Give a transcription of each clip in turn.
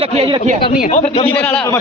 ਰੱਖੀ ਹੈ ਜੀ ਰੱਖੀ ਹੈ। ਕਰਨੀ ਹੈ। ਜਿਹਦੇ ਨਾਲ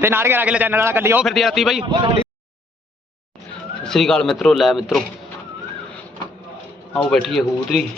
ਤੇ ਨਾਰਗੇ ਰਾਗੇ ਚੈਨਲ ਵਾਲਾ ਕੱਲੀ ਉਹ ਫਿਰਦੀ ਆ ਰਾਤੀ ਬਾਈ। ਸਤਿ ਸ੍ਰੀ ਅਕਾਲ ਮਿੱਤਰੋ ਲੈ ਮਿੱਤਰੋ। ਆਓ ਬੈਠੀ ਹੈ ਕਬੂਤਰੀ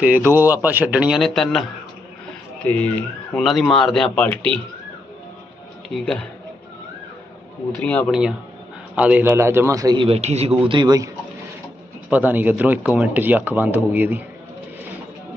ਤੇ ਦੋ ਆਪਾਂ ਛੱਡਣੀਆਂ ਨੇ ਤਿੰਨ। ਤੇ ਉਹਨਾਂ ਦੀ ਮਾਰਦੇ ਆ ਪਲਟੀ। ਠੀਕ ਹੈ। ਕਬੂਤਰੀਆਂ ਆਪਣੀਆਂ। ਆ ਦੇਖ ਲੈ ਲੈ ਜਮਾ ਸਹੀ ਬੈਠੀ ਸੀ ਕਬੂਤਰੀ ਬਾਈ। ਪਤਾ ਨਹੀਂ ਕਿੱਧਰੋਂ ਇੱਕ ਮਿੰਟ ਹੀ ਅੱਖ ਬੰਦ ਹੋ ਗਈ ਇਹਦੀ।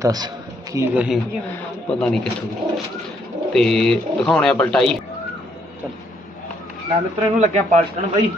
ਦੱਸ। ਕੀ ਕਹੇ, ਪਤਾ ਨਹੀਂ ਕਿੱਥੋਂ। ਤੇ ਦਿਖਾਉਣੇ ਆ ਪਲਟਾਈ। ਲੈ ਮਿੱਤਰ, ਇਹਨੂੰ ਲੱਗਿਆ ਪਲਟਣ ਬਾਈ।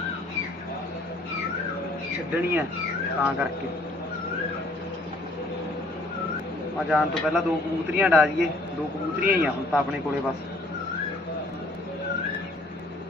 ਛੱਡਣੀ ਹੈ ਤਾਂ ਕਰਕੇ। ਆ ਜਾਣ ਤੋਂ ਪਹਿਲਾਂ ਦੋ ਕਬੂਤਰੀਆਂ ਡਾ ਦਈਏ। ਦੋ ਕਬੂਤਰੀਆਂ ਹੀ ਆ, ਹੁਣ ਤਾਂ ਆਪਣੇ ਕੋਲੇ ਬਸ।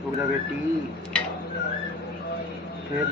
ਰੁਕ ਜਾ ਬੇਟੀ। ਫਿਰ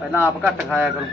ਪਹਿਲਾਂ ਆਪ ਘੱਟ ਖਾਇਆ ਕਰੋ।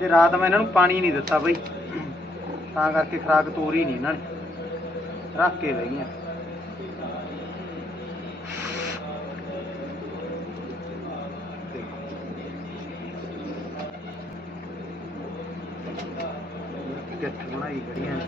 ਤੇ ਰਾਤ ਮੈਂ ਇਹਨਾਂ ਨੂੰ ਪਾਣੀ ਨਹੀਂ ਦਿੱਤਾ ਬਈ। ਤਾਂ ਕਰਕੇ ਖਰਾਕ ਤੋਰੀ ਨਹੀਂ ਇਹਨਾਂ ਨੇ। ਰੱਖ ਕੇ ਬਹਿ ਗਈਆਂ। ਗੱਠ ਬਣਾਈ ਖੜੀਆਂ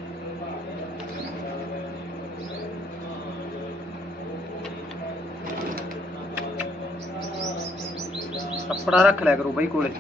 ਕੱਪੜਾ ਰੱਖ ਲਿਆ ਕਰੋ ਬਈ ਕੋਲੇ।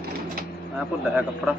ਮੈਂ ਭੁੱਲ ਗਿਆ ਕੱਪੜਾ।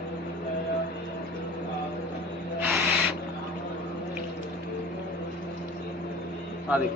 ਆ ਦੇਖ।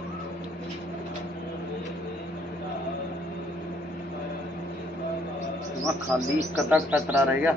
ਮਾ ਖਾਲੀ ਇੱਕ ਅੱਧਾ ਕਟਰਾ ਰਹਿ ਗਿਆ।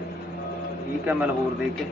20 ਐਮਐਲ ਹੋਰ ਦੇ ਕੇ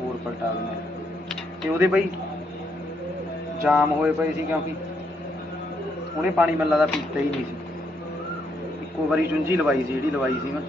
ਹੋਰ ਪਲਟਾ ਦਿੰਦੇ। ਤੇ ਉਹਦੇ ਬਈ ਜਾਮ ਹੋਏ ਪਏ ਸੀ ਕਿਉਂਕਿ ਉਹਨੇ ਪਾਣੀ ਮੈਨੂੰ ਲੱਗਦਾ ਪੀਤਾ ਹੀ ਨਹੀਂ ਸੀ। ਇੱਕੋ ਵਾਰੀ ਚੁੰਝੀ ਲਵਾਈ ਸੀ, ਜਿਹੜੀ ਲਵਾਈ ਸੀ ਮੈਂ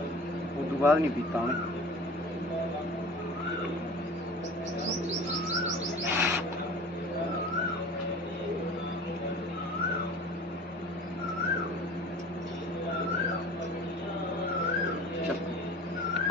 ਉਸ ਤੋਂ ਬਾਅਦ ਨਹੀਂ ਪੀਤਾ ਉਹਨੇ।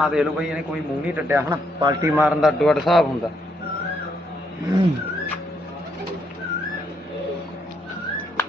ਆ ਦੇਖ ਲਓ ਬਈ, ਇਹਨੇ ਕੋਈ ਮੂੰਹ ਨਹੀਂ ਡੱਡਿਆ ਹਨਾ? ਪਾਲਟੀ ਮਾਰਨ ਦਾ ਅੱਡੋ ਅੱਡ ਹਿਸਾਬ ਹੁੰਦਾ।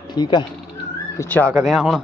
ਠੀਕ ਹੈ ਤੇ ਚੱਕਦੇ ਆ ਹੁਣ।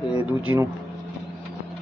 ਤੇ ਦੂਜੀ ਨੂੰ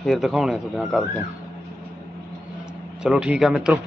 ਫੇਰ ਦਿਖਾਉਣੇ ਆ ਤੁਹਾਡੇ ਨਾਲ ਕਰਦੇ ਆ ਚਲੋ ਠੀਕ ਆ ਮਿੱਤਰੋ।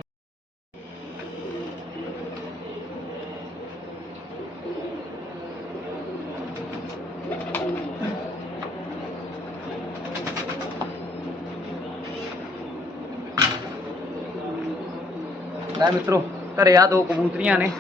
ਲੈ ਮਿੱਤਰੋ, ਘਰੇ ਆ ਦੋ ਕਬੂਤਰੀਆਂ ਨੇ।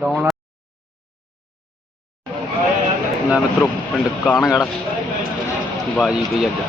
ਦੌਣ ਲੈ ਮਿੱਤਰੋ, ਪਿੰਡ ਕਾਣਗੜ। ਬਾਜੀ ਪਈ ਅੱਜ।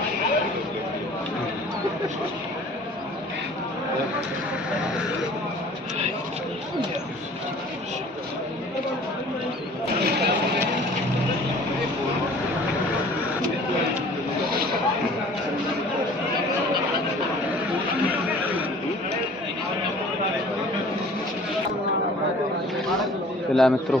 ਤੇ ਲੈ ਮਿੱਤਰੋ।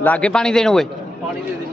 ਲਾਗੇ ਪਾਣੀ ਦੇਣ ਓਏ। ਪਾਣੀ ਦੇ ਦੇ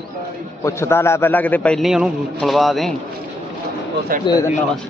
ਪੁੱਛਦਾ ਲੈ ਪਹਿਲਾਂ ਕਿਤੇ ਪਹਿਲੀ ਉਹਨੂੰ ਫਲਵਾ ਦੇ। ਉਹ ਸੈੱਟ ਬਸ।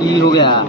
ਕੀ ਹੋ ਗਿਆ?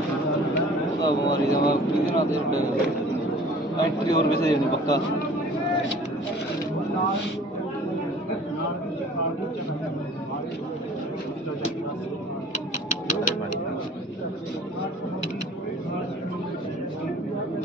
ਬਿਮਾਰੀ ਦਾ ਮੈਂ ਕਿਹਦੇ ਨਾਲ ਦੇ ਐਂਟਰੀ ਹੋਰ ਕਿਸੇ ਨਹੀਂ ਪੱਕਾ।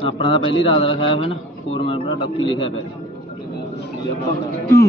ਆਪਣਾ ਤਾਂ ਪਹਿਲੀ ਰਾਤ ਲਿਖਾਇਆ ਹੋਇਆ ਨਾ ਹੋਰ ਮੈਂ ਭਰਾ ਡੱਕੀ ਲਿਖਿਆ ਪਿਆ।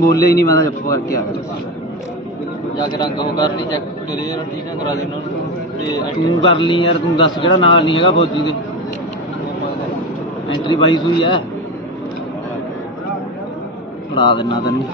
ਬੋਲੇ ਹੀ ਨਹੀਂ ਮੈਂ ਤਾਂ ਜੱਪ ਕਰਕੇ ਆ ਗਿਆ। ਜਾ ਕੇ ਰੰਗ ਉਹ ਕਰ ਲਈ ਚੈੱਕ ਕਲੀਅਰ ਠੀਕ ਹੈ ਕਰਾ ਦੇ ਉਹਨਾਂ ਨੂੰ। ਤੇ ਤੂੰ ਕਰ ਲਈ ਯਾਰ ਤੂੰ ਦੱਸ ਕਿਹੜਾ ਨਾਲ ਨਹੀਂ ਹੈਗਾ ਫੌਜੀ ਦੇ। ਐਂਟਰੀ ਬਾਈ ਸੂਈ ਐ ਫੜਾ ਦੇਣਾ ਤੈਨੂੰ।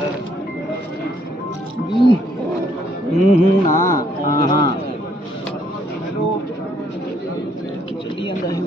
ఊహూనా ఆహా ਚੱਲੀ ਜਾਂਦਾ ਹੈ।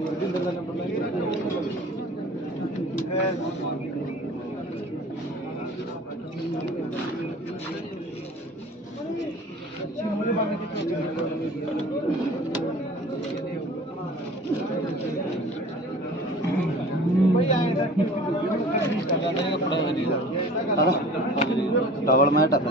ਉਹ ਜਿੰਦਰ ਦਾ ਨੰਬਰ ਲੈ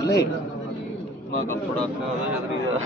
ਡਬਲ ਮੈਟ ਆ ਥੱਲੇ ਮੈਂ ਕੱਪੜਾ ਆਖਿਆ ਉਹਦਾ ਛਤਰੀ ਦਾ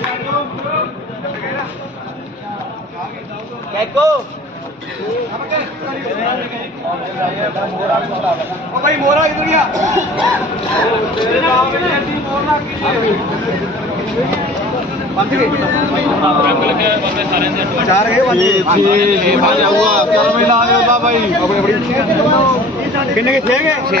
ਆ ਜਾ ਭਾਈ ਗਿਆ ਪੰਜ ਗਏ ਚਾਰ ਗਏ ਪੰਜ ਗਏ ਆ ਜਾਊਗਾ ਚੱਲ ਮੈਂ ਲਾ ਗਿਆ ਬਾਬਾ ਜੀ ਆਪਣੀ ਆਪਣੀ ਕਿੰਨੇ ਕੇ 6 ਗਏ 6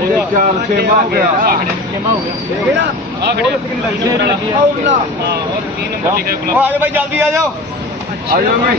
6 4 6 ਮਾ ਹੋ ਗਿਆ ਕਿਹੜਾ ਆ ਖੜੇ ਆਉਟਲਾ ਹਾਂ ਹੋਰ 3 ਨੰਬਰ ਲਿਖਿਆ ਗੁਲਾਬ ਆ ਜਾਓ ਭਾਈ ਜਲਦੀ ਆ ਜਾਓ ਆ ਜਾਓ ਮੈਂ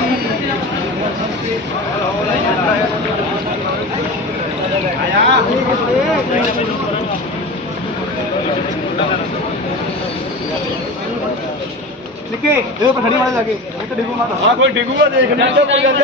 ਨਿੱਕੇ ਇਹ ਪਠੜੀ ਵਾਲੇ ਜਾ ਕੇ। ਮੈਂ ਤਾਂ ਡਿੱਗੂਗਾ ਹਾਂ ਕੋਈ ਡਿੱਗੂਗਾ ਦੇਖ ਲੈ ਕੋਈ ਗੱਲ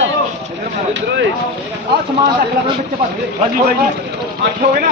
ਆ ਸਮਾਨ ਰੱਖ ਲੈ ਆਪਣੇ ਵਿੱਚ ਪਾ ਦੇ। ਹਾਂਜੀ ਬਾਈ ਜੀ। ਅੱਠ ਹੋ ਗਏ ਨਾ?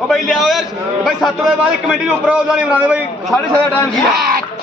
ਉਹ ਬਾਈ ਲਿਆਓ ਯਾਰ। ਬਾਈ 7 ਵਜੇ ਬਾਅਦ 1 ਮਿੰਟ ਦੀ ਉੱਪਰ ਨਹੀਂ ਬਣਾਉਂਦੇ ਬਾਈ। 6:30 ਦਾ ਟਾਈਮ ਸੀ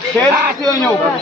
ਛੇ ਦਾ ਅਸੀਂ ਹੋਈਆਂ ਉੱਪਰ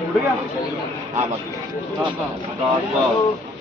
ਉੱਡ ਗਿਆ ਹਾਂ ਬਾਕੀ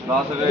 10 ਵੇ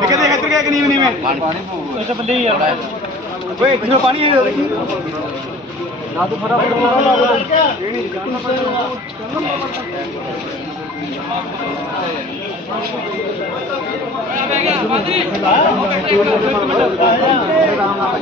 ਨਿੱਕੇ ਦੇਖ ਇੱਧਰ ਗਿਆ ਕਿ ਨਹੀਂ ਨਹੀਂ ਮੈਂ ਪਾਣੀ ਪਊਗਾ ਇਹ ਤਾਂ ਬੰਦੇ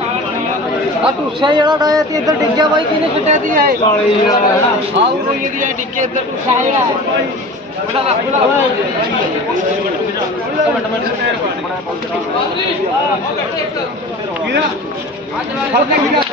ਹੀ ਪਾਣੀ ਹੈ ਆ ਟੂਸਾ ਜਿਹੜਾ ਡਾਇਆ ਤੇ ਇੱਧਰ ਡਿੱਗਿਆ ਬਾਈ ਕਿਹਨੇ ਛੱਡਿਆ ਤੀ ਇਹ? ਆਉ ਕੋਈ ਐ ਡਿੱਗੇ ਇੱਧਰ ਟੂਸਾ ਜਿਹੜਾ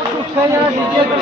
ਟੂਸਾ ਜਿਹੜਾ ਡਿੱਗੇ ਇੱਧਰ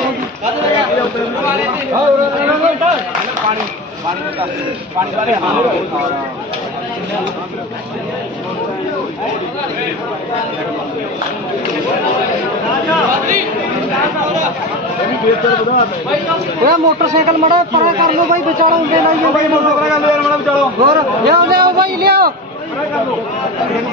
ਓਏ ਮੋਟਰਸਾਈਕਲ ਮੜਾ ਪਰਾਂ ਕਰ ਲਓ ਬਾਈ ਵਿਚਾਲਾ ਹੁੰਦੇ ਨਾ ਬਾਈ ਮੋਟਰ ਕਰਾ ਯਾਰ ਮਾੜਾ ਵਿਚਾਲੋ ਹੋਰ ਲਿਆਓ ਲਿਆਓ ਬਾਈ ਲਿਆਓ।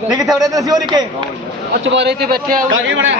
ਨਹੀਂ ਕਿੱਥੇ ਵੜੇ ਤੇ? ਸੀ ਉਹ ਨਿੱਕੇ। ਆ ਚਵਾਰੇ ਤੇ ਬੈਠਿਆ ਉਹ। ਕਾਗੀ ਬਣਿਆ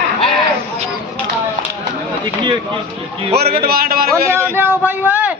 ਹੋਰ ਡਵਾਨ ਓ ਲਿਆਓ ਲਿਆਓ ਬਾਈ ਓਏ।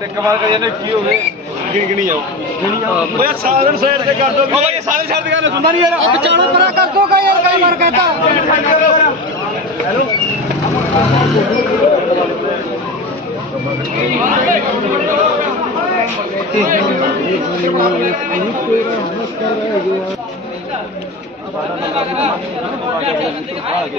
ਤੇ ਕਮਾਲ ਕਰ ਜਾਂਦੇ ਕੀ ਹੋ ਗਏ। ਗਿਣ ਗਿਣੀ ਜਾਓ ਓਏ ਸਾਧਨ ਸਾਈਡ ਤੇ ਕਰ ਦੋ ਓ ਬਾਈ ਸਾਰੇ ਸਾਈਡ ਤੇ ਗੱਲ ਸੁਣਦਾ ਨਹੀਂ ਯਾਰ। ਆ ਵਿਚਾਲਾ ਪਰਾਂ ਕਰ ਦੋ ਕਾ ਯਾਰ ਕਈ ਵਾਰ ਕਹਤਾ। ਹੈਲੋ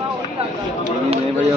ਨਹੀਂ ਭਈਆ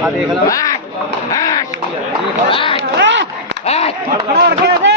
ਆ ਦੇਖ ਲੈ ਖੜਾ ਦੇ।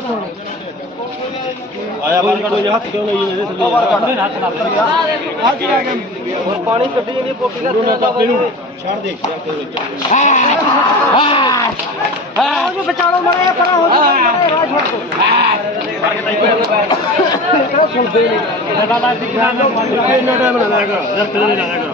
ਤੂੰ ਆਇਆ ਬਾਹਰ ਕੋਈ ਹੱਥ ਕਿਉਂ ਲਈ ਇਹਦੇ ਥੱਲੇ ਕੱਢ ਹੱਥ ਨਾਲ ਆ ਕੀ ਆ ਗਿਆ ਹੋਰ ਪਾਣੀ ਕੱਢੀ ਜਾਂਦੀ ਪੋਟੀ ਦਾ। ਛੱਡ ਦੇ ਉਹਨੂੰ ਵਿਚਾਲੋ ਮੜਾ ਪਰਾਂ ਹੋ ਜਾ ਰਾਹ ਛੱਡ ਦੋ। ਹੋਰ ਕੀ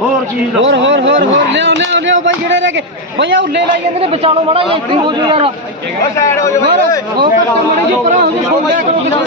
ਹੋਰ ਹੋਰ ਹੋਰ ਹੋਰ ਲਿਆਓ ਲਿਆਓ ਲਿਆਓ ਬਾਈ ਜਿਹੜੇ ਰਹਿ ਗਏ। ਭਈਆ ਉੱਲੇ ਲਾਈ ਜਾਂਦੇ ਨੇ ਵਿਚਾਲੋ ਮੜਾ ਇੱਥੇ ਹੋ ਜਾ ਯਾਰ। ਉਹ ਸਾਈਡ ਹੋ ਜਾ ਹੋਰ ਉਹ ਕੱਟ ਮੜੀ ਜੀ ਪਰਾਂ ਹੋ ਜਾ ਸੋ ਲਿਆ ਕਰੋ ਕਿਦਾਂ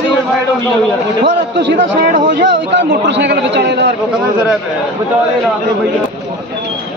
ਹੋਰ ਤੁਸੀਂ ਤਾਂ ਸਾਈਡ ਹੋ ਜਾਓ ਇੱਕ ਮੋਟਰਸਾਈਕਲ ਵਿਚਾਲੇ ਦਾ। ਸਰ ਬਚਾਲੇ ਲਾਤੇ ਭਈਆ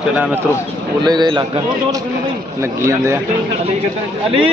ਚਲਾ ਮਿੱਤਰੋ? ਉੱਲੇ ਗਏ ਲੱਗ ਲੱਗੀ ਜਾਂਦੇ ਆ। ਅਲੀ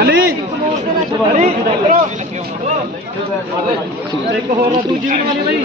ਅਲੀ ਅਲੀ ਇੱਕ ਹੋਰ ਦੂਜੀ ਵੀ ਵਾਲੀ ਬਈ।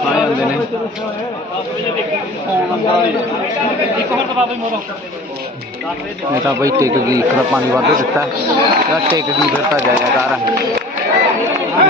ਆ ਜਾਂਦੇ ਨੇ ਇਹ ਤਾਂ ਬਈ ਟਿਕ ਗਈ ਇੱਕ ਤਾਂ ਪਾਣੀ ਵੱਧ ਦਿੱਤਾ। ਇਹ ਟਿਕ ਗਈ ਫਿਰ ਤਾਂ ਜਾਇਆ ਕਰ।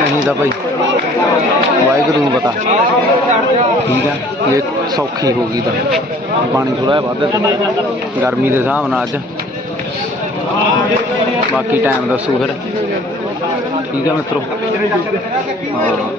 ਨਹੀਂ ਤਾਂ ਬਈ ਵਾਹਿਗੁਰੂ ਨੂੰ ਪਤਾ। ਠੀਕ ਆ ਇਹ ਸੌਖੀ ਹੋ ਗਈ ਤਾਂ। ਪਾਣੀ ਥੋੜਾ ਜਿਹਾ ਵੱਧ ਦਿੱਤਾ। ਗਰਮੀ ਦੇ ਹਿਸਾਬ ਨਾਲ ਅੱਜ। ਬਾਕੀ ਟਾਈਮ ਦੱਸੂ ਫਿਰ ਠੀਕ ਆ ਮਿੱਤਰੋ? ਹਾਂ।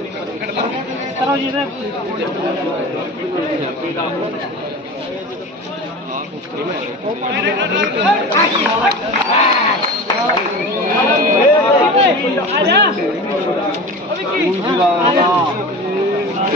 ਕਰੋ ਜੀ ਇਹਦੇ।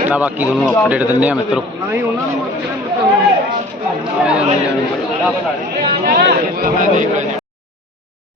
ਨਾ ਬਾਕੀ ਤੁਹਾਨੂੰ ਅਪਡੇਟ ਦਿੰਨੇ ਆ ਮਿੱਤਰੋ।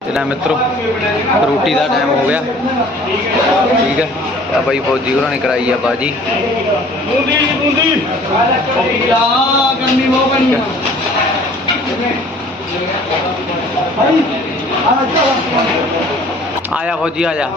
ਤੇ ਲੈ ਮਿੱਤਰੋ, ਰੋਟੀ ਦਾ ਟਾਈਮ ਹੋ ਗਿਆ। ਠੀਕ ਹੈ ਆ ਬਾਈ ਫੌਜੀ ਹੋਰਾਂ ਨੇ ਕਰਾਈ ਆ ਬਾਜੀ। ਆਇਆ ਫੌਜੀ ਆ ਜਾ ਆ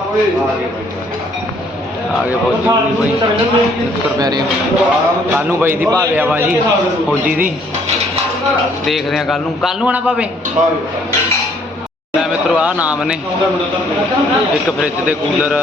ਗਏ ਫੌਜੀ ਵੀ ਬਾਈ। ਮਿੱਤਰ ਪਿਆਰੇ ਕੱਲ ਨੂੰ ਬਾਈ ਦੀ ਭਾਵੇ ਆ ਬਾਜੀ, ਫੌਜੀ ਦੀ। ਦੇਖਦੇ ਆ ਕੱਲ ਨੂੰ। ਕੱਲ ਨੂੰ ਆਣਾ ਭਾਵੇਂ? ਆ, ਨਾਮ ਨੇ। ਇੱਕ ਫ੍ਰਿਜ ਤੇ ਕੂਲਰ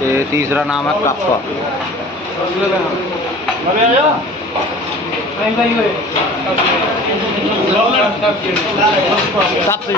ਤੇ ਤੀਸਰਾ ਨਾਮ ਹੈ ਕੱਪ ਕੱਪ ਹੀ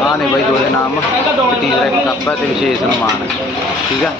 ਆ ਨੇ ਬਾਈ ਦੋ ਨਾਮ। ਤੀਸਰਾ ਇੱਕ ਕੱਪ ਹੈ ਤੇ ਵਿਸ਼ੇਸ਼ ਸਨਮਾਨ ਹੈ ਠੀਕ ਹੈ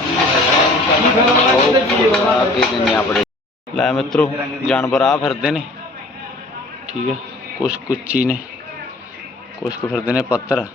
ਅੱਗੇ ਦਿੰਨੇ ਆਪਣੇ। ਲੈ ਮਿੱਤਰੋ ਜਾਨਵਰ ਆ ਫਿਰਦੇ ਨੇ। ਠੀਕ ਹੈ ਕੁਛ ਕੁੱਚੀ ਨੇ ਕੁਛ ਕੁ ਫਿਰਦੇ ਨੇ ਪੱਤਰ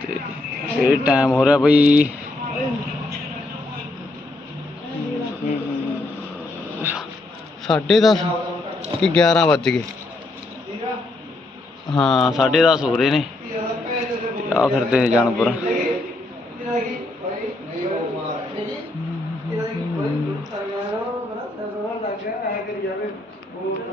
ਤੇ ਇਹ ਟਾਈਮ ਹੋ ਰਿਹਾ ਬਈ ਸਾਢੇ 10 ਕਿ 11 ਵੱਜ ਗਏ? ਹਾਂ ਸਾਢੇ 10 ਹੋ ਰਹੇ ਨੇ। ਆ ਫਿਰਦੇ ਨੇ ਜਾਨਵਰ।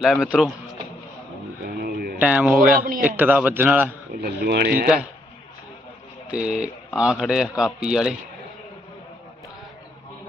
ਲੈ ਮਿੱਤਰੋ ਟਾਈਮ ਹੋ ਗਿਆ, ਇੱਕ ਦਾ ਵੱਜਣ ਵਾਲਾ। ਠੀਕ ਹੈ। ਤੇ ਆ ਖੜੇ ਆ ਕਾਪੀ ਵਾਲੇ।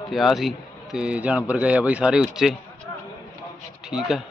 ਤੇ ਆ ਸੀ, ਤੇ ਜਾਨਵਰ ਗਏ ਆ ਬਈ ਸਾਰੇ ਉੱਚੇ। ਠੀਕ ਹੈ।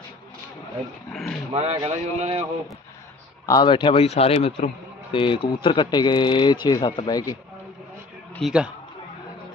ਮੈਂ ਕਹਿੰਦਾ ਜੀ ਉਹਨਾਂ ਨੇ ਉਹ ਆ ਬੈਠੇ ਬਈ ਸਾਰੇ ਮਿੱਤਰੋ, ਤੇ ਕਬੂਤਰ ਕੱਟੇ ਗਏ 6-7 ਬਹਿ ਕੇ। ਠੀਕ ਆ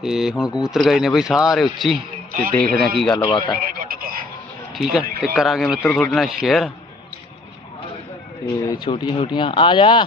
ਤੇ ਹੁਣ ਕਬੂਤਰ ਗਏ ਨੇ ਬਈ ਸਾਰੇ ਉੱਚੀ, ਤੇ ਦੇਖਦੇ ਆ ਕੀ ਗੱਲਬਾਤ ਆ ਠੀਕ ਆ ਤੇ ਕਰਾਂਗੇ ਮਿੱਤਰ ਤੁਹਾਡੇ ਨਾਲ ਸ਼ੇਅਰ ਤੇ ਛੋਟੀਆਂ ਛੋਟੀਆਂ, ਆ ਜਾ।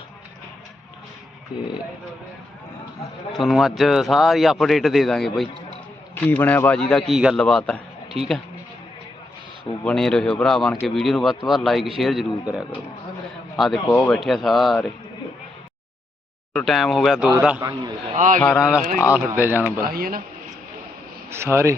ਤੇ ਤੁਹਾਨੂੰ ਅੱਜ ਸਾਰੀ ਅਪਡੇਟ ਦੇ ਦਾਂਗੇ ਬਈ। ਕੀ ਬਣਿਆ ਬਾਜੀ ਦਾ, ਕੀ ਗੱਲਬਾਤ ਹੈ, ਠੀਕ ਹੈ? ਸੋ ਬਣੇ ਰਹੋ ਭਰਾ ਬਣ ਕੇ ਵੀਡੀਓ ਨੂੰ, ਵੱਧ ਤੋਂ ਵੱਧ ਲਾਈਕ ਸ਼ੇਅਰ ਜ਼ਰੂਰ ਕਰਿਆ ਕਰੋ। ਆ ਦੇਖੋ, ਉਹ ਬੈਠੇ ਆ ਸਾਰੇ। ਟਾਈਮ ਹੋ ਗਿਆ 2 ਦਾ। 18 ਦਾ। ਆ ਫਿਰਦੇ ਜਾਨਵਰ। ਸਾਰੇ।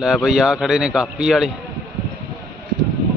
ਲੈ ਬਈ ਆ ਖੜੇ ਨੇ ਕਾਪੀ ਵਾਲੇ।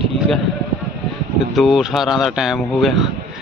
ਠੀਕ ਹੈ। ਤੇ 2:18 ਦਾ ਟਾਈਮ ਹੋ ਗਿਆ।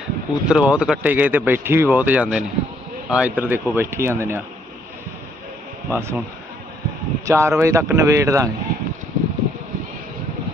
ਕਬੂਤਰ ਬਹੁਤ ਕੱਟੇ ਗਏ ਤੇ ਬੈਠੀ ਵੀ ਬਹੁਤ ਜਾਂਦੇ ਨੇ। ਆ ਇੱਧਰ ਦੇਖੋ ਬੈਠੀ ਜਾਂਦੇ ਨੇ ਆ। ਬਸ ਹੁਣ 4 ਵਜੇ ਤੱਕ ਨਵੇੜ ਦਾਂਗੇ।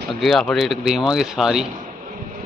ਅੱਗੇ ਅਪਡੇਟ ਦੇਵਾਂਗੇ ਸਾਰੀ।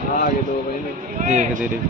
ਆ ਗਏ 2 ਵਜੇ ਦੇਖਦੇ ਰਹੋ।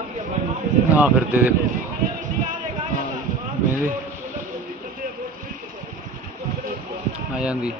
ਆ ਫਿਰਦੇ ਦੇਖੋ ਮੇਰੇ ਆ ਜਾਂਦੀ।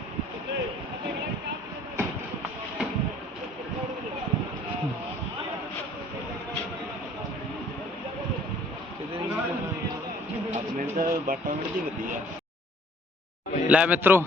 ਲੈ ਮਿੱਤਰੋ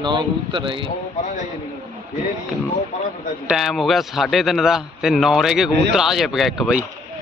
ਨੌ ਕਬੂਤਰ ਰਹਿ ਗਏ। ਉਹ ਉਹ ਟਾਈਮ ਹੋ ਗਿਆ 3:30 ਦਾ ਤੇ 9 ਰਹਿ ਗਏ ਕਬੂਤਰ ਆ ਜਿਪ ਗਿਆ ਇੱਕ ਬਾਈ।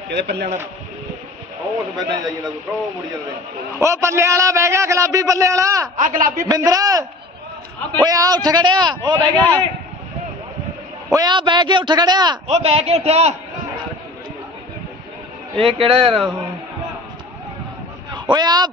ਕਿਹਦੇ ਪੱਲੇ ਵਾਲਾ? ਉਹ ਉਸ ਬੈਠਾ ਜਾਈ ਜਾਂਦਾ ਉਹ ਮੁੜੀ ਜਾਂਦੇ। ਓ ਪੱਲੇ ਵਾਲਾ ਬਹਿ ਗਿਆ ਗੁਲਾਬੀ ਪੱਲੇ ਵਾਲਾ। ਆ ਗੁਲਾਬੀ ਬਿੰਦਰ ਓਏ ਆ ਉੱਠ ਖੜਿਆ। ਉਹ ਬਹਿ ਗਿਆ। ਓਏ ਆ ਬਹਿ ਕੇ ਉੱਠ ਖੜਿਆ। ਉਹ ਬਹਿ ਕੇ ਉੱਠਿਆ। ਇਹ ਕਿਹੜਾ ਯਾਰ ਉਹ? ਓਏ ਆ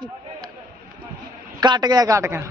ਕੱਟ ਗਿਆ ਕੱਟ ਗਿਆ।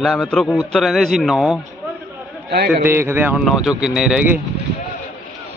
ਲੈ ਮਿੱਤਰੋ ਕਬੂਤਰ ਰਹਿੰਦੇ ਸੀ 9 ਤੇ ਦੇਖਦੇ ਆ ਹੁਣ 9 ਚੋਂ ਕਿੰਨੇ ਰਹਿ ਗਏ।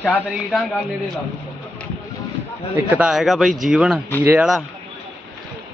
ਚਾਹ ਤਰੀਕ ਤਾਂ ਗੱਲ ਨੇੜੇ ਲਾ ਇੱਕ ਤਾਂ ਹੈਗਾ ਬਈ ਜੀਵਨ ਹੀਰੇ ਵਾਲਾ।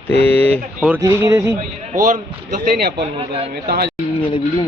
ਤੇ ਹੋਰ ਕਿਹਦੇ ਕਿਹਦੇ ਸੀ? ਹੋਰ ਦੱਸੇ ਨਹੀਂ ਆਪਾਂ ਨੂੰ ਮੈਂ ਤਾਂ ਵਾਲੀ ਵੀਡੀਓ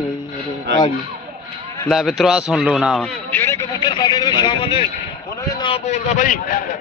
ਆ ਗਈ। ਲੈ ਮਿੱਤਰੋ ਆ ਸੁਣ ਲਓ ਨਾਮ। ਜਿਹੜੇ ਕਬੂਤਰ ਸਾਡੇ ਦੇ ਵਿੱਚ ਸ਼ਾਮਲ ਨੇ ਦੇ ਨਾਮ ਬੋਲਦਾ ਬਾਈ।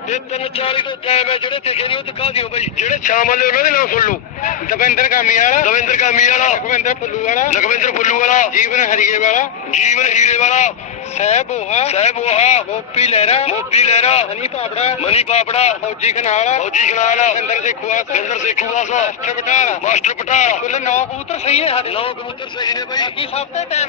ਤੇ ਤਿੰਨ ਚਾਰ ਤੋਂ ਟਾਈਮ ਹੈ ਜਿਹੜੇ ਦੇਖੇ ਨਹੀਂ ਉਹ ਦਿਖਾ ਦਿਓ ਬਾਈ। ਜਿਹੜੇ ਸ਼ਾਮਲ ਨੇ ਉਹਨਾਂ ਦੇ ਨਾਮ ਸੁਣ ਲਓ। ਦਵਿੰਦਰ ਕਾਮੀ ਵਾਲਾ ਦਵਿੰਦਰ ਕਾਮੀ ਵਾਲਾ ਲਖਵਿੰਦਰ ਫੁੱਲੂ ਵਾਲਾ ਲਖਵਿੰਦਰ ਫੁੱਲੂ ਵਾਲਾ ਜੀਵਨ ਹਰੀਏ ਵਾਲਾ। ਜੀਵਨ ਹੀਰੇ ਵਾਲਾ। ਸਹਿਬ ਹੋਹਾ। ਸਹਿਬ ਹੋਹਾ। ਮੋਪੀ ਲਹਿਰਾ। ਮੋਪੀ ਲਹਿਰਾ। ਮਨੀ ਪਾਪੜਾ। ਮਨੀ ਪਾਪੜਾ। ਫੌਜੀ ਖਨਾਲ। ਫੌਜੀ ਖਨਾਲ। ਸਿੰਦਰ ਸੇਖੂਆ ਸਿੰਦਰ ਸੇਖੂਆ ਮਾਸਟਰ ਪਟਾਲ। ਮਾਸਟਰ ਪਟਾਲ। ਕੁੱਲ 9 ਕਬੂਤਰ ਸਹੀ ਹੈ ਸਾਡੇ। 9 ਕਬੂਤਰ ਸਹੀ ਨੇ ਬਾਈ। ਬਾਕੀ ਸਭ ਤੇ ਟਾਈਮ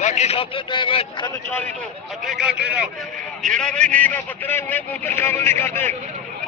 ਬਾਕੀ ਸਭ ਤੇ ਟਾਈਮ ਹੈ। 40 ਤੋਂ ਅੱਧੇ ਘੰਟੇ ਦਾ। ਜਿਹੜਾ ਬਈ ਨੀਵਾ ਪੱਤਰ ਹੈ ਉਹ ਕਬੂਤਰ ਸ਼ਾਮਲ ਨਹੀਂ ਕਰਦੇ।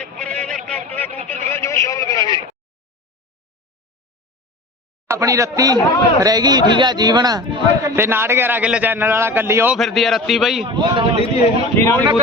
ਉੱਪਰ ਉਹਦਾ ਟੌਪ ਦਾ ਕਬੂਤਰ ਦਿਖਾ ਜੋ ਸ਼ਾਮਲ ਕਰਾਂਗੇ। ਆਪਣੀ ਰੱਤੀ ਰਹਿ ਗਈ ਠੀਕ ਆ ਜੀਵਨ। ਤੇ ਨਾਟ 11 ਕਿੱਲੇ ਚੈਨਲ ਵਾਲਾ ਕੱਲੀ ਉਹ ਫਿਰਦੀ ਆ ਰੱਤੀ ਬਈ।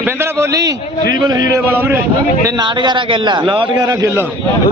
ਬਿੰਦਰ ਬੋਲੀ? ਜੀਵਨ ਹੀਰੇ ਵਾਲਾ ਵੀਰੇ। ਤੇ ਨਾਟ 11 ਕਿੱਲਾ ਲਾਟ ਗਾਰਾ ਗਿੱਲਾ।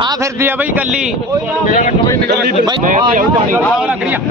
ਆ ਫਿਰਦੀ ਆ ਬਈ ਕੱਲੀ।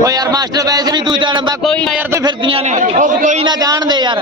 ਓ ਯਾਰ ਮਾਸਟਰ ਵੈਸੇ ਵੀ ਦੂਜਾ ਲੰਬਾ ਕੋਈ ਨਾ ਯਾਰ ਤੂੰ ਫਿਰਦੀਆਂ ਨੇ। ਉਹ ਕੋਈ ਨਾ ਜਾਣ ਦੇ ਯਾਰ।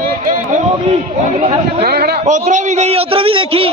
ਉਧਰੋਂ ਵੀ ਗਈ ਉਧਰੋਂ ਵੀ ਦੇਖੀ।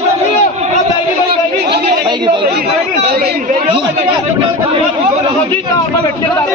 Chica, para la izquierda.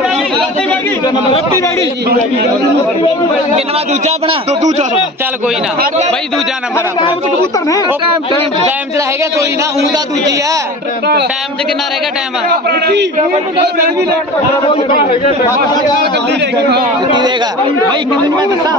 ਕਿੰਨਵਾ ਦੂਜਾ ਆਪਣਾ? ਦੂਜਾ ਚੱਲ ਕੋਈ ਨਾ। ਬਾਈ ਦੂਜਾ ਨੰਬਰ ਆਪਣਾ ਉਹ ਟਾਈਮ ਚ। ਤਾਂ ਹੈਗਾ ਕੋਈ ਨਾ ਊਂ ਤਾਂ ਦੂਜੀ ਹੈ ਟਾਈਮ ਚ ਕਿੰਨਾ ਰਹਿ ਗਿਆ ਟਾਈਮ? ਕੀ ਦੇਗਾ ਬਾਈ ਮੈਂ ਦੱਸਾਂ?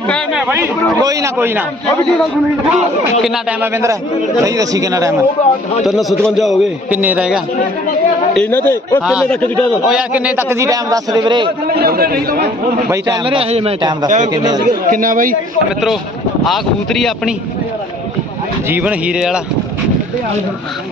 ਟਾਈਮ ਹੈ ਬਾਈ ਕੋਈ ਨਾ ਕੋਈ ਨਾ। ਕਿੰਨਾ ਟਾਈਮ ਹੈ ਬਿੰਦਰ? ਸਹੀ ਦੱਸੀ ਕਿੰਨਾ ਟਾਈਮ ਹੈ 357 ਹੋ ਗਏ। ਕਿੰਨੇ ਰਹਿ ਗਿਆ? ਇਹਨਾਂ ਦੇ ਉਹ ਕਿੰਨੇ ਤੱਕ ਦੀ ਟਾਈਮ ਓ ਯਾਰ ਕਿੰਨੇ ਤੱਕ ਦੀ ਟਾਈਮ ਦੱਸ ਦੇ ਵੀਰੇ। ਬਾਈ ਟਾਈਮ ਰਿਹਾ ਹਜੇ ਮੈਂ ਟਾਈਮ ਦੱਸ ਦੇ ਕਿੰਨੇ ਬਾਈ? ਮਿੱਤਰੋ ਆਹ ਕਬੂਤਰੀ ਆ ਆਪਣੀ। ਜੀਵਨ ਹੀਰੇ ਵਾਲਾ।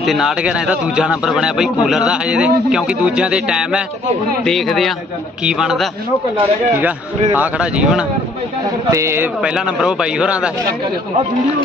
ਤੇ ਨਾਟਕ ਹੈ ਇਹਦਾ ਦੂਜਾ ਨੰਬਰ ਬਣਿਆ ਬਈ ਕੂਲਰ ਦਾ ਹਜੇ ਦੇ ਕਿਉਂਕਿ ਦੂਜਿਆਂ ਦੇ ਟਾਈਮ ਹੈ, ਦੇਖਦੇ ਆ ਕੀ ਬਣਦਾ। ਠੀਕ ਆ ਆ ਖੜਾ ਜੀਵਨ। ਤੇ ਪਹਿਲਾ ਨੰਬਰ ਉਹ ਬਾਈ ਹੋਰਾਂ ਦਾ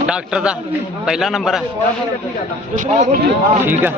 ਡਾਕਟਰ ਦਾ, ਪਹਿਲਾ ਨੰਬਰ ਆ। ਠੀਕ ਆ,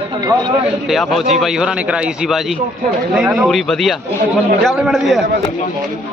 ਤੇ ਆ ਫੌਜੀ ਬਾਈ ਹੋਰਾਂ ਨੇ ਕਰਾਈ ਸੀ ਬਾਜੀ। ਪੂਰੀ ਵਧੀਆ।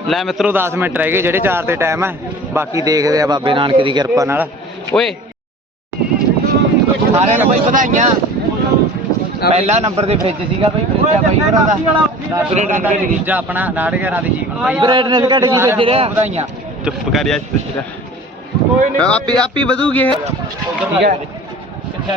ਲੈ ਮਿੱਤਰੋ 10 ਮਿੰਟ ਰਹਿ ਗਏ ਜਿਹੜੇ ਚਾਰ ਤੇ ਟਾਈਮ ਹੈ, ਬਾਕੀ ਦੇਖਦੇ ਆ ਬਾਬੇ ਨਾਨਕ ਦੀ ਕਿਰਪਾ ਨਾਲ। ਓਏ ਸਾਰਿਆਂ ਨੂੰ ਬਈ ਵਧਾਈਆਂ। ਪਹਿਲਾ ਨੰਬਰ ਦੇ ਫ੍ਰਿਜ ਸੀਗਾ ਬਈ ਫ੍ਰਿਜ ਆ ਬਾਈ ਹੋਰਾਂ ਦਾ। ਬ੍ਰੈਡ ਦਾ ਤੀਜਾ ਆਪਣਾ ਨਾੜਗਰਾਂ ਦੀ ਜੀਵਨ ਬਾਈ। ਬ੍ਰੈਡ ਨੇ ਘੱਟ ਜੀ ਫ੍ਰਿਜ ਰਿਹਾ। ਵਧਾਈਆਂ। ਚੁੱਪ ਕਰ ਯਾਰ ਆਪੀ ਆਪੀ ਵਧੂਗੀ ਇਹ। ਠੀਕ ਹੈ।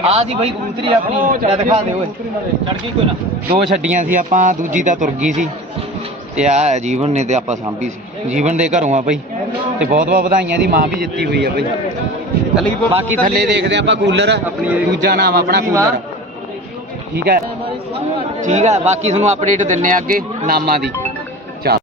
ਆ ਸੀ ਬਈ ਕਬੂਤਰੀ ਆਪਣੀ ਲੈ ਦਿਖਾ ਦੇ ਓਏ। ਚੜ ਗਈ ਕੋਈ ਨਾ। ਦੋ ਛੱਡੀਆਂ ਸੀ ਆਪਾਂ ਦੂਜੀ ਤਾਂ ਤੁਰ ਗਈ ਸੀ। ਤੇ ਆ ਹੈ ਜੀਵਨ ਨੇ ਤੇ ਆਪਾਂ ਸਾਂਭੀ ਸੀ। ਜੀਵਨ ਦੇ ਘਰੋਂ ਆ ਬਈ। ਤੇ ਬਹੁਤ ਬਹੁਤ ਵਧਾਈਆਂ ਦੀ ਮਾਂ ਵੀ ਜਿੱਤੀ ਹੋਈ ਆ ਬਈ। ਬਾਕੀ ਥੱਲੇ ਦੇਖਦੇ ਆਪਾਂ ਕੂਲਰ ਦੂਜਾ ਨਾਮ ਆਪਣਾ ਕੂਲਰ। ਠੀਕ ਹੈ। ਠੀਕ ਹੈ ਬਾਕੀ ਤੁਹਾਨੂੰ ਅਪਡੇਟ ਦਿੰਨੇ ਆ ਅੱਗੇ ਨਾਮਾਂ ਦੀ। ਚੱਲ।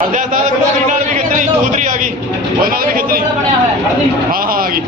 ਅੰਦਰ ਤਾਂ ਕਬੂਤਰੀ ਨਾਲ ਵੀ ਖਿੱਚਣੀ ਕਬੂਤਰੀ ਆ ਗਈ ਉਹ ਨਾਲ ਵੀ ਖਿੱਚਣੀ ਹਾਂ ਹਾਂ ਆ ਗਈ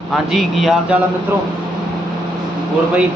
ਹਾਂਜੀ ਕੀ ਹਾਲ ਚਾਲ ਆ ਮਿੱਤਰੋ? ਹੋਰ ਬਈ?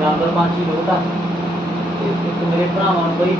ਜਾਨਵਰ ਪੰਛੀ ਲੋਟਾ ਤੇ ਇੱਕ ਮੇਰੇ ਭਰਾਵਾਂ ਨੂੰ ਬਈ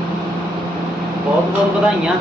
ਬਹੁਤ ਬਹੁਤ ਵਧਾਈਆਂ।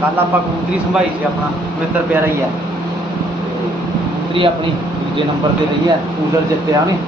ਕੱਲ ਆਪਾਂ ਕਬੂਤਰੀ ਸੰਭਾਈ ਸੀ ਆਪਣਾ ਮਿੱਤਰ ਪਿਆਰਾ ਹੀ ਹੈ। ਤੇ ਕਬੂਤਰੀ ਆਪਣੀ ਦੂਜੇ ਨੰਬਰ ਤੇ ਰਹੀ ਹੈ, ਕੂਲਰ ਜਿੱਤਿਆ ਉਹਨੇ।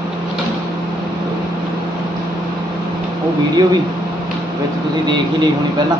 ਉਹ ਵੀਡੀਓ ਵੀ ਵਿੱਚ ਤੁਸੀਂ ਦੇਖ ਹੀ ਲਈ ਹੋਣੀ ਪਹਿਲਾਂ।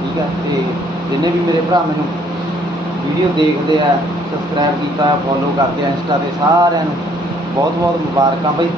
ਠੀਕ ਹੈ, ਤੇ ਜਿੰਨੇ ਵੀ ਮੇਰੇ ਭਰਾ ਮੈਨੂੰ ਵੀਡੀਓ ਦੇਖਦੇ ਆ ਸਬਸਕ੍ਰਾਈਬ ਕੀਤਾ ਫੋਲੋ ਕਰਦੇ ਆ ਇੰਸਟਾ ਤੇ ਸਾਰਿਆਂ ਨੂੰ ਬਹੁਤ ਬਹੁਤ ਮੁਬਾਰਕਾਂ ਬਈ।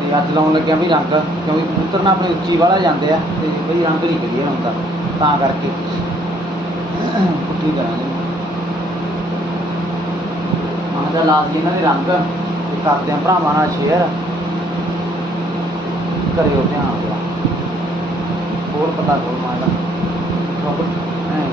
ਤੇ ਅੱਜ ਲਾਉਣ ਲੱਗਿਆ ਵੀ ਰੰਗ, ਕਿਉਂਕਿ ਕਬੂਤਰ ਨਾ ਆਪਣੇ ਉੱਚੀ ਵਾਲਾ ਜਾਂਦੇ ਆ, ਤੇ ਬਈ ਰੰਗ ਨਹੀਂ ਵਧੀਆ ਹੁੰਦਾ ਤਾਂ ਕਰਕੇ। ਪੁੱਠੀ ਕਰਾਂਗੇ ਆਹ ਦਾ ਲਾਸ ਇਹਨਾਂ ਦੇ ਰੰਗ ਤੇ ਕਰਦੇ ਆ ਭਰਾਵਾਂ ਨਾਲ ਸ਼ੇਅਰ ਕਰਿਓ ਧਿਆਨ ਦਿਆ ਹੋਰ ਪਤਾ ਹੋਰ ਮਾਰਦਾ ਸਭ ਐ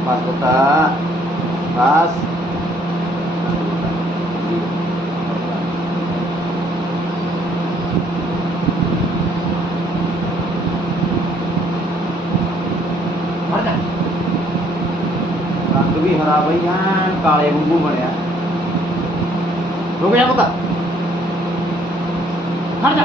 Mas buka Pas ਰੰਗ ਵੀ ਹਰਾ ਬਈ ਕਾਲੇ ਵਾਂਗੂ ਬਣਿਆ। ਰੁਕ ਜਾ ਪੁੱਤ। ਹਟ ਜਾ।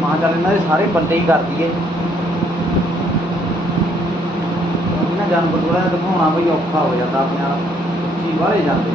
ਮਾਂ ਚੱਲ ਇਹਨਾਂ ਦੇ ਸਾਰੇ ਬੰਦੇ ਹੀ ਕਰ ਦਈਏ। ਇਹਨਾਂ ਜਾਨਵਰ ਥੋੜਾ ਦਿਖਾਉਣਾ ਬਈ ਔਖਾ ਹੋ ਜਾਂਦਾ ਆਪਣੇ ਆਪ। ਉੱਚੀ ਵਾਲੇ ਜਾਂਦੇ।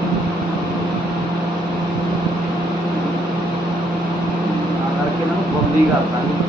ਕੇ ਇਹਨਾਂ ਨੂੰ ਬੰਦੀ ਕਰ ਦਾਂਗੇ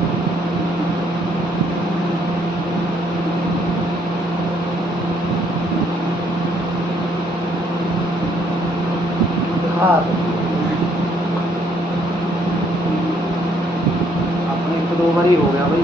ਆਪਣੇ ਇੱਕ ਦੋ ਵਾਰੀ ਹੋ ਗਿਆ ਬਈ।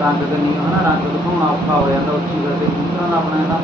ਰੰਗ ਦੇ ਨਹੀਂ, ਹਨਾ, ਰੰਗ ਦਿਖਾਉਣਾ ਔਖਾ ਹੋ ਜਾਂਦਾ, ਉੱਚੀ ਕਰਕੇ ਦੂਸਰਾ ਨਾ ਆਪਣਾ ਜਿਹੜਾ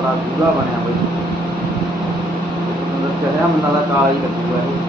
ਵੀ ਹਰਾ ਬੜਾ ਗੂੜਾ ਬਣਿਆ ਬਈ ਉਹਦਾ ਚੜਿਆ ਮੰਨਾ ਦਾ ਕਾਲਾ ਹੀ ਲੱਗੂਗਾ ਇਹ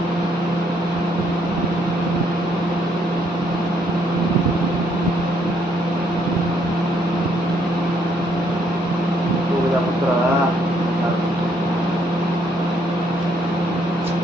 ਹੋ ਗਿਆ ਪੁੱਤਰਾ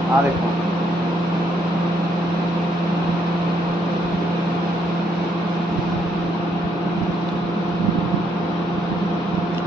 ਆ ਦੇਖੋ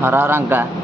ਹਰਾ ਰੰਗ ਹੈ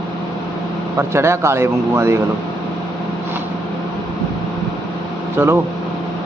ਪਰ ਚੜਿਆ ਕਾਲੇ ਵਾਂਗੂ ਆ ਦੇਖ ਲਓ। ਚਲੋ,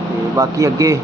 ਤੇ ਬਾਕੀ ਅੱਗੇ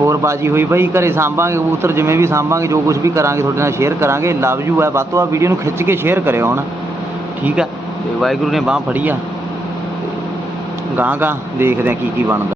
ਹੋਰ ਬਾਜੀ ਹੋਈ ਬਈ, ਘਰੇ ਸਾਂਭਾਂਗੇ ਕਬੂਤਰ, ਜਿਵੇਂ ਵੀ ਸਾਂਭਾਂਗੇ, ਜੋ ਕੁਝ ਵੀ ਕਰਾਂਗੇ, ਤੁਹਾਡੇ ਨਾਲ ਸ਼ੇਅਰ ਕਰਾਂਗੇ। ਲਵ ਯੂ ਹੈ, ਵੱਧ ਤੋਂ ਵੱਧ ਵੀਡੀਓ ਨੂੰ ਖਿੱਚ ਕੇ ਸ਼ੇਅਰ ਕਰਿਓ ਹੁਣ ਠੀਕ ਹੈ? ਤੇ ਵਾਹਿਗੁਰੂ ਨੇ ਬਾਹ ਫੜੀ ਆ। ਗਾਂ ਗਾਂ ਦੇਖਦੇ ਆ ਕੀ ਕੀ ਬਣਦਾ।